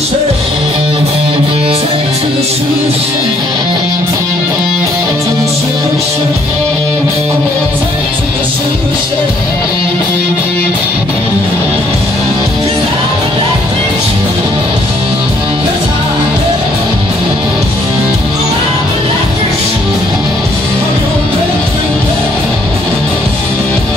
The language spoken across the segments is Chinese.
谁在这个世界上这么喧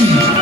sheep.